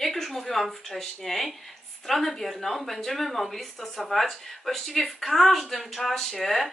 Jak już mówiłam wcześniej, stronę bierną będziemy mogli stosować właściwie w każdym czasie e,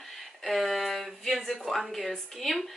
w języku angielskim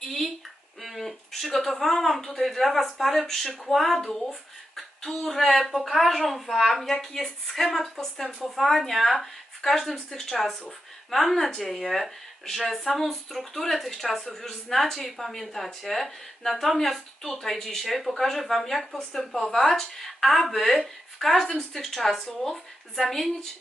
i mm, przygotowałam tutaj dla Was parę przykładów, które pokażą Wam, jaki jest schemat postępowania w każdym z tych czasów. Mam nadzieję, że samą strukturę tych czasów już znacie i pamiętacie, natomiast tutaj dzisiaj pokażę Wam, jak postępować, aby w każdym z tych czasów zamienić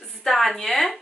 zdanie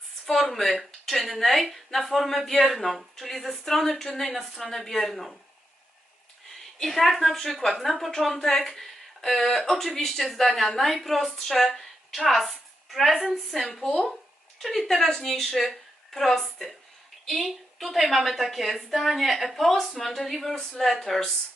z formy czynnej na formę bierną, czyli ze strony czynnej na stronę bierną. I tak na przykład na początek, e, oczywiście zdania najprostsze, czas present simple, czyli teraźniejszy prosty. I tutaj mamy takie zdanie: A postman delivers letters,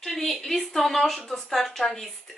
czyli listonosz dostarcza listy.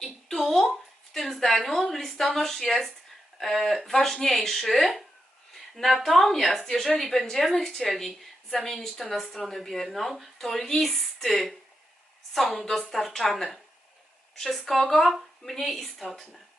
I tu w tym zdaniu listonosz jest e, ważniejszy. Natomiast jeżeli będziemy chcieli zamienić to na stronę bierną, to listy są dostarczane. Przez kogo? Mniej istotne.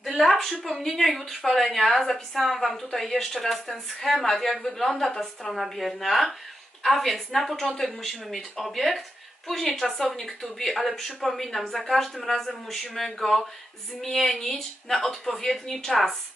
Dla przypomnienia i utrwalenia zapisałam Wam tutaj jeszcze raz ten schemat, jak wygląda ta strona bierna. A więc na początek musimy mieć obiekt, później czasownik to be, ale przypominam, za każdym razem musimy go zmienić na odpowiedni czas.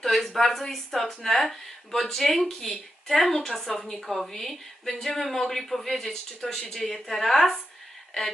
To jest bardzo istotne, bo dzięki temu czasownikowi będziemy mogli powiedzieć, czy to się dzieje teraz,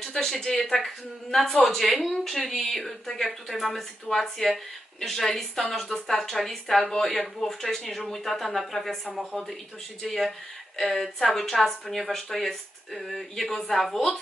czy to się dzieje tak na co dzień, czyli e, tak jak tutaj mamy sytuację, że listonosz dostarcza listy, albo jak było wcześniej, że mój tata naprawia samochody i to się dzieje e, cały czas, ponieważ to jest e, jego zawód.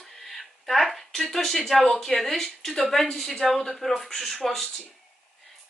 Tak? Czy to się działo kiedyś, czy to będzie się działo dopiero w przyszłości?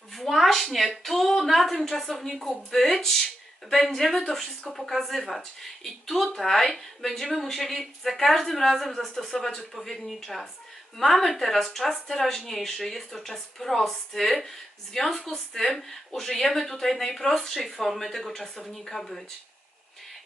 Właśnie tu na tym czasowniku być będziemy to wszystko pokazywać. I tutaj będziemy musieli za każdym razem zastosować odpowiedni czas. Mamy teraz czas teraźniejszy, jest to czas prosty, w związku z tym użyjemy tutaj najprostszej formy tego czasownika być.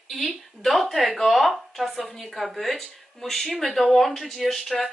I do tego czasownika być musimy dołączyć jeszcze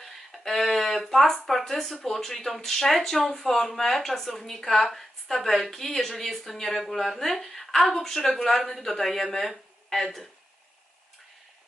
past participle, czyli tą trzecią formę czasownika z tabelki, jeżeli jest to nieregularny, albo przy regularnych dodajemy ed.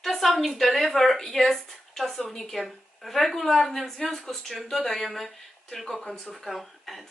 Czasownik deliver jest czasownikiem regularnym, w związku z czym dodajemy tylko końcówkę ed.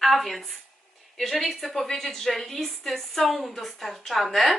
A więc, jeżeli chcę powiedzieć, że listy są dostarczane,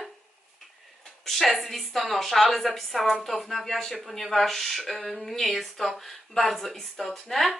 przez listonosza, ale zapisałam to w nawiasie, ponieważ y, nie jest to bardzo istotne.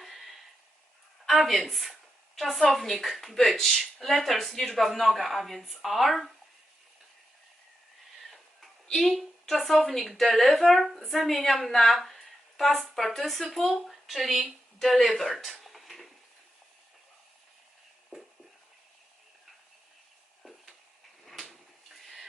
A więc czasownik być, letters liczba mnoga, a więc are. I czasownik deliver zamieniam na past participle, czyli delivered.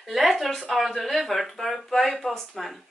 Letters are delivered by, by postman.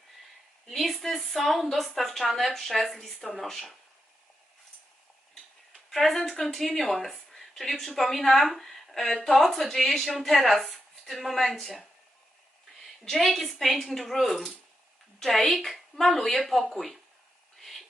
Listy są dostarczane przez listonosza. Present continuous, czyli przypominam e, to, co dzieje się teraz, w tym momencie. Jake is painting the room. Jake maluje pokój.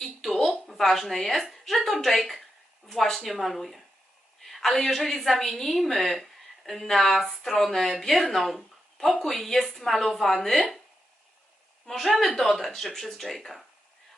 I tu ważne jest, że to Jake właśnie maluje. Ale jeżeli zamienimy na stronę bierną pokój jest malowany, możemy dodać, że przez Jake'a.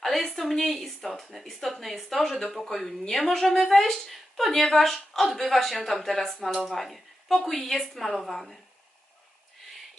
Ale jest to mniej istotne. Istotne jest to, że do pokoju nie możemy wejść, ponieważ odbywa się tam teraz malowanie. Pokój jest malowany.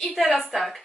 I teraz tak,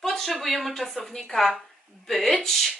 potrzebujemy czasownika być,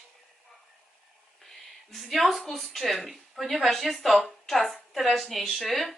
w związku z czym, ponieważ jest to czas teraźniejszy,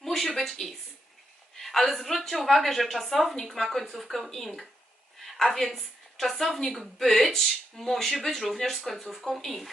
musi być is. Ale zwróćcie uwagę, że czasownik ma końcówkę ing. A więc czasownik być musi być również z końcówką ing.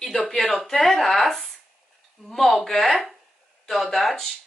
I dopiero teraz mogę dodać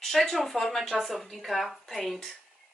trzecią formę czasownika paint.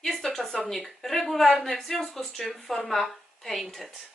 Jest to czasownik regularny, w związku z czym forma painted.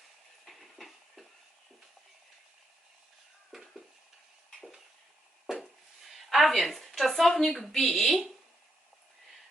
A więc czasownik be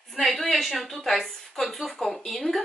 znajduje się tutaj z końcówką ing,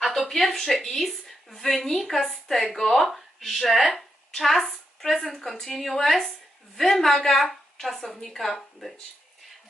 a to pierwsze is wynika z tego, że czas present continuous wymaga czasownika być.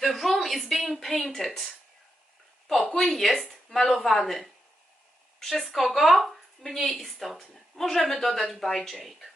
The room is being painted. Pokój jest malowany. Przez kogo? Mniej istotny. Możemy dodać by Jake.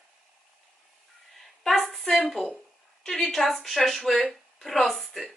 Past simple, czyli czas przeszły prosty.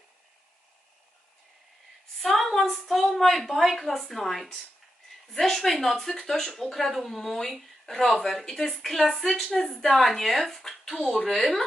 Someone stole my bike last night. Zeszłej nocy ktoś ukradł mój rower. I to jest klasyczne zdanie, w którym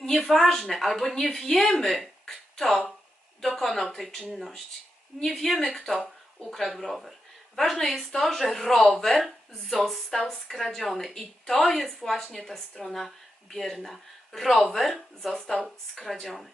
nieważne albo nie wiemy, kto dokonał tej czynności. Nie wiemy, kto ukradł rower. Ważne jest to, że rower został skradziony. I to jest właśnie ta strona bierna. Rower został skradziony.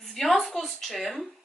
W związku z czym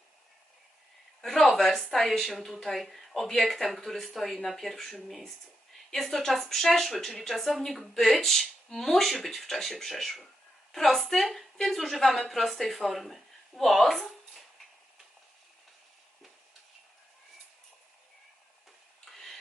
rower staje się tutaj obiektem, który stoi na pierwszym miejscu. Jest to czas przeszły, czyli czasownik być musi być w czasie przeszłym. Prosty, więc używamy prostej formy. Was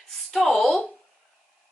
Stole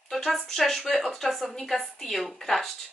to czas przeszły od czasownika steal, kraść.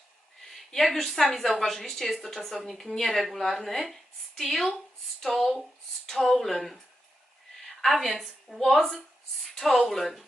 Jak już sami zauważyliście, jest to czasownik nieregularny. Steal, stole, stolen. A więc was stolen.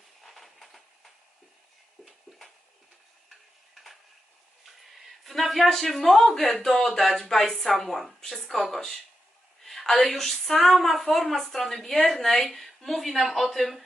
W nawiasie mogę dodać by someone, przez kogoś. Ale już sama forma strony biernej mówi nam o tym,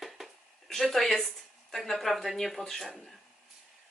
że to jest tak naprawdę niepotrzebne.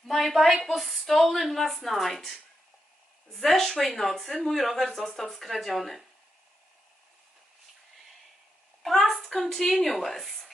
My bike was stolen last night. Zeszłej nocy mój rower został skradziony. Past continuous.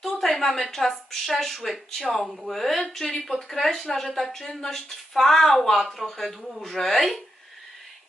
Tutaj mamy czas przeszły ciągły, czyli podkreśla, że ta czynność trwała trochę dłużej.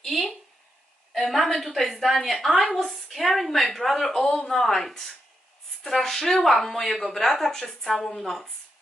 I e, mamy tutaj zdanie I was scaring my brother all night. Straszyłam mojego brata przez całą noc.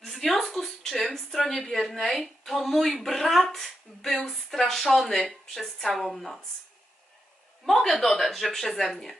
W związku z czym w stronie biernej to mój brat był straszony przez całą noc. Mogę dodać, że przeze mnie.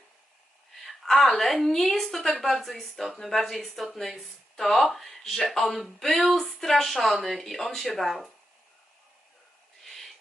Ale nie jest to tak bardzo istotne. Bardziej istotne jest to, że on był straszony i on się bał.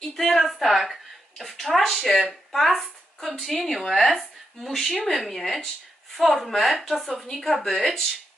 I teraz tak, w czasie past continuous musimy mieć formę czasownika być,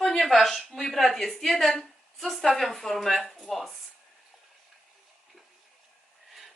ponieważ mój brat jest jeden, zostawiam formę was.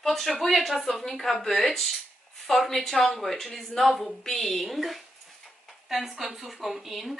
Potrzebuję czasownika być w formie ciągłej, czyli znowu being, ten z końcówką ing.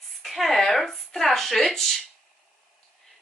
Scare, straszyć,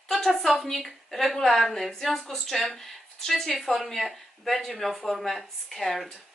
to czasownik regularny, w związku z czym w trzeciej formie będzie miał formę scared.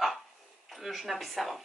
O, już napisałam.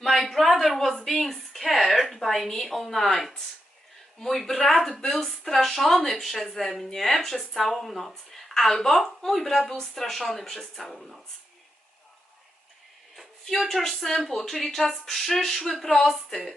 My brother was being scared by me all night. Mój brat był straszony przeze mnie przez całą noc. Albo mój brat był straszony przez całą noc. Future simple, czyli czas przyszły prosty.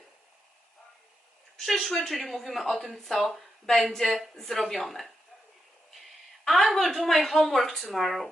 Przyszły, czyli mówimy o tym, co będzie zrobione. I will do my homework tomorrow.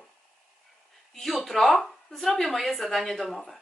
Jutro zrobię moje zadanie domowe.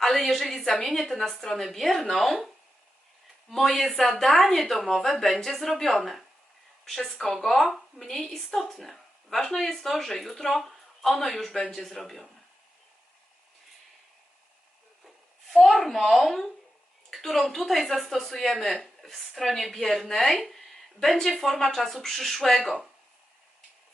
Ale jeżeli zamienię to na stronę bierną, moje zadanie domowe będzie zrobione. Przez kogo? Mniej istotne. Ważne jest to, że jutro ono już będzie zrobione. Formą, którą tutaj zastosujemy w stronie biernej, będzie forma czasu przyszłego.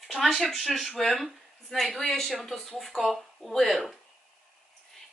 W czasie przyszłym znajduje się to słówko will.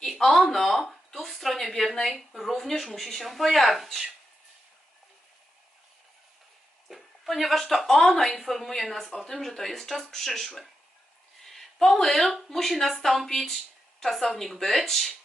I ono tu w stronie biernej również musi się pojawić. Ponieważ to ono informuje nas o tym, że to jest czas przyszły. Po will musi nastąpić czasownik być.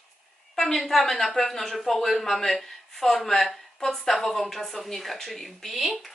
Pamiętamy na pewno, że po will mamy formę podstawową czasownika, czyli be.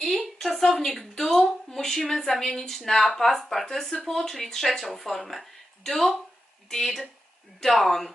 I czasownik do musimy zamienić na past participle, czyli trzecią formę. Do, did, done.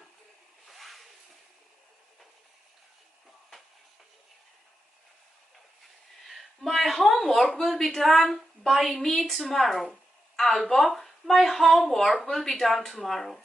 My homework will be done by me tomorrow. Albo my homework will be done tomorrow.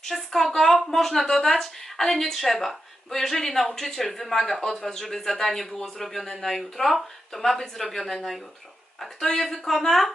Przez kogo można dodać, ale nie trzeba, bo jeżeli nauczyciel wymaga od Was, żeby zadanie było zrobione na jutro, to ma być zrobione na jutro. A kto je wykona?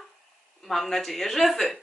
Mam nadzieję, że Wy.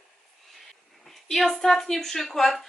I ostatni przykład.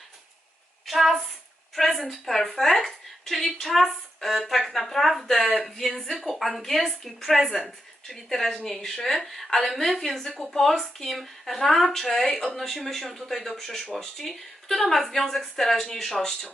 Czas present perfect, czyli czas e, tak naprawdę w języku angielskim present, czyli teraźniejszy, ale my w języku polskim raczej odnosimy się tutaj do przyszłości, która ma związek z teraźniejszością.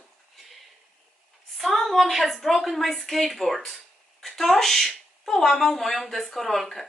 Someone has broken my skateboard. Ktoś połamał moją deskorolkę.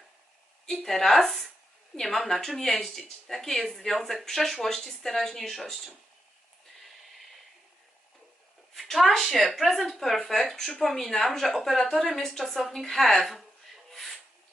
I teraz nie mam na czym jeździć. Taki jest związek przeszłości z teraźniejszością. W czasie present perfect przypominam, że operatorem jest czasownik have.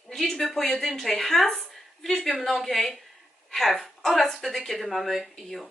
Liczbie pojedynczej has, w liczbie mnogiej have oraz wtedy, kiedy mamy you.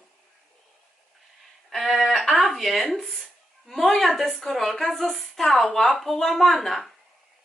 E, a więc moja deskorolka została połamana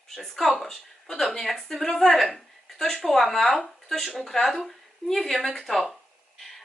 przez kogoś. Podobnie jak z tym rowerem. Ktoś połamał, ktoś ukradł, nie wiemy kto.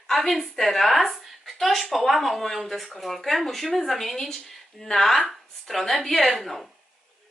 A więc teraz ktoś połamał moją deskorolkę, musimy zamienić na stronę bierną.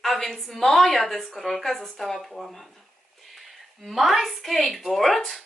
A więc moja deskorolka została połamana. My skateboard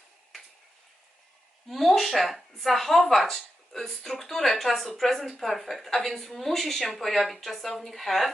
muszę zachować y, strukturę czasu present perfect, a więc musi się pojawić czasownik have.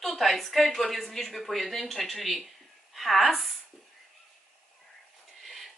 Tutaj skateboard jest w liczbie pojedynczej, czyli has.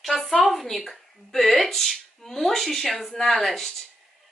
Czasownik być musi się znaleźć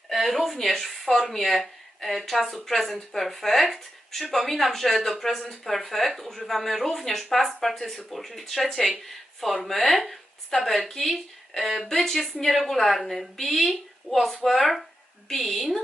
e, również w formie e, czasu present perfect. Przypominam, że do present perfect używamy również past participle, czyli trzeciej formy z tabelki. E, Być jest nieregularny. Be, was, were, been,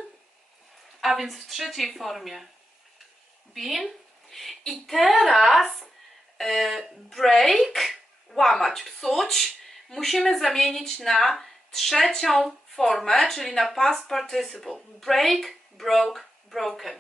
a więc w trzeciej formie been. I teraz e, break, łamać, psuć, musimy zamienić na trzecią formę, czyli na past participle. Break, broke, broken.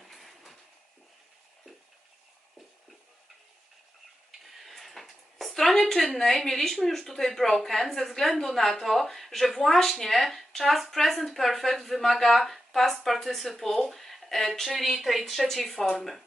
Stronie czynnej mieliśmy już tutaj broken ze względu na to, że właśnie czas present perfect wymaga past participle, e, czyli tej trzeciej formy.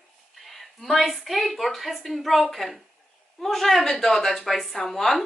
My skateboard has been broken. Możemy dodać by someone,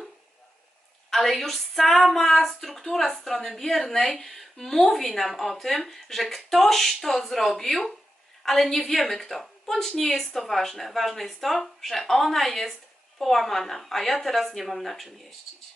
ale już sama struktura strony biernej mówi nam o tym, że ktoś to zrobił, ale nie wiemy kto. Bądź nie jest to ważne. Ważne jest to, że ona jest połamana, a ja teraz nie mam na czym jeździć.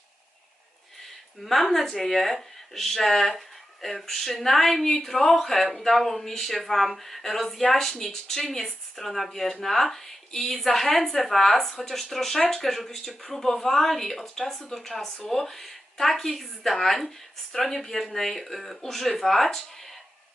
Mam nadzieję, że e, przynajmniej trochę udało mi się Wam rozjaśnić, czym jest strona bierna i zachęcę Was, chociaż troszeczkę, żebyście próbowali od czasu do czasu takich zdań w stronie biernej y, używać.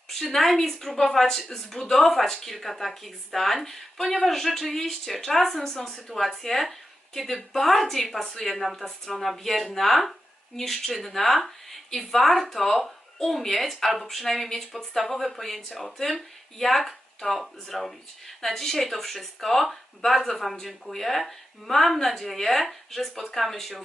Przynajmniej spróbować zbudować kilka takich zdań, ponieważ rzeczywiście czasem są sytuacje, kiedy bardziej pasuje nam ta strona bierna niż czynna i warto umieć, albo przynajmniej mieć podstawowe pojęcie o tym, jak to zrobić. Na dzisiaj to wszystko. Bardzo Wam dziękuję. Mam nadzieję, że spotkamy się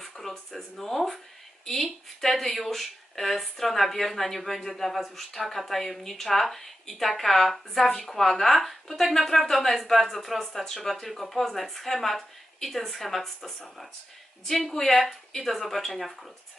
wkrótce znów i wtedy już e, strona bierna nie będzie dla Was już taka tajemnicza i taka zawikłana, bo tak naprawdę ona jest bardzo prosta. Trzeba tylko poznać schemat i ten schemat stosować. Dziękuję i do zobaczenia wkrótce.